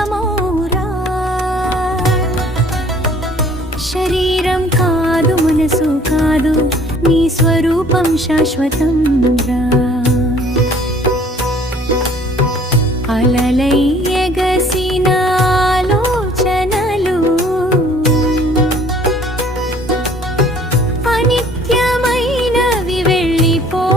వ్యర్థమౌరా శరీరం కాదు మనసు కాదు నీ స్వరూపం శాశ్వతం రా. అలలై ఎగసిన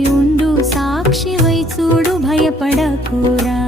నువ్వు నిలిచి ఉండు సాక్షివై చూడు భయపడకూరా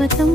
శాశ్వతం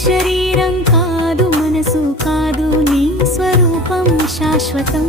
శరీరం కాదు మనసు కాదు నీ స్వరూపం శాశ్వతం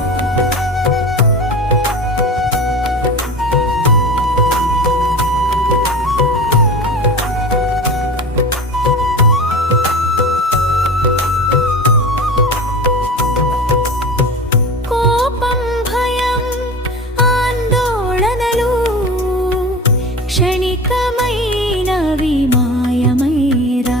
క్షణికమైనవి మాయమైరా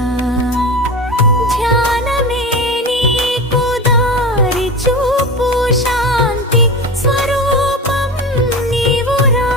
ధ్యానమే నీకు దారి చూపు శాంతి స్వరూపం నీవురా.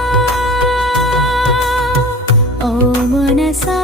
ఓ మనసా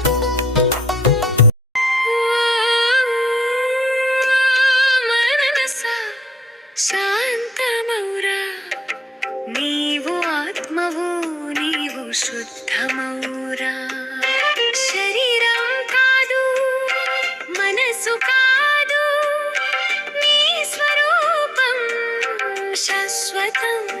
నీ స్వరూపం శాశ్వతం రా